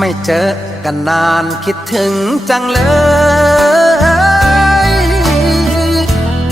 ไม่เจอกันนานคิดถึงจังเลย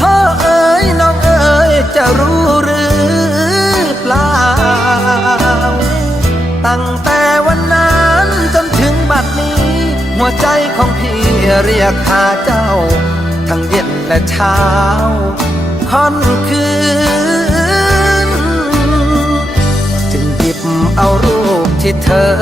พ่อเอ๋ยน้องเอ๋ยจะรู้หรือเปล่า ตั้งแต่วันนั้นจนถึงบัดนี้ หัวใจของพี่เรียกหาเจ้า ทั้งเย็นและเช้าค่อนคืน จึงหยิบเอารูปที่เธอ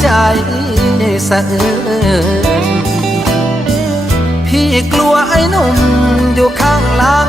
ใจสะอื้นพี่กลัวไอ้หนุ่มอยู่ข้างหลัง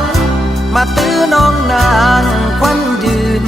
มาตื้อน้องนางควันยืน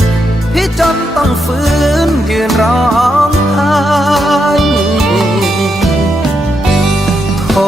พี่จนต้องฟื้นยืนร้องไห้โทร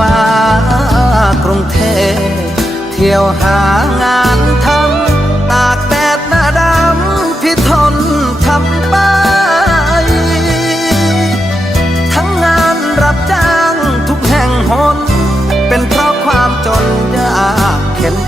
มากรุงเทพเที่ยวหางานทำ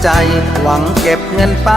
ใจ หวังเก็บเงินไป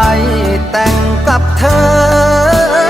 แต่งกับเธอ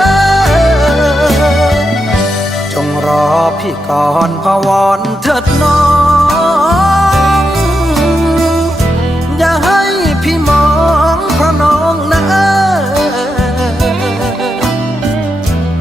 จงรอพี่ก่อนพวอนเถิดน้อง อย่าให้พี่มองเพราะน้องนะ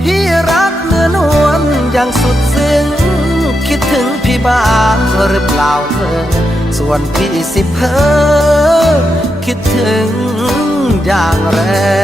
พี่รักเนื้อนวลอย่างสุดซึ้งคิดถึงพี่บ้างหรือเปล่าเธอ ส่วนพี่สิเพอ คิดถึงอย่างแรง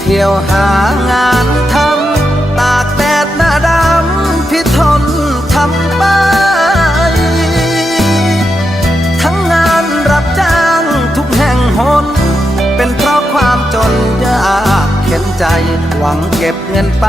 เที่ยวหางานทำตากแดดหน้าดำพี่ทนทำไป ทั้งงานรับจ้างทุกแห่งหน เป็นเพราะความจนยากเข็นใจ หวังเก็บเงินไป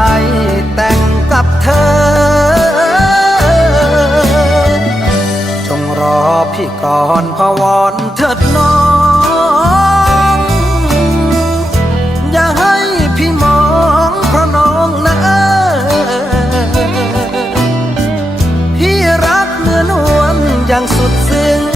แต่งกับเธอจงรอพี่ก่อนพวอนเถิดน้อง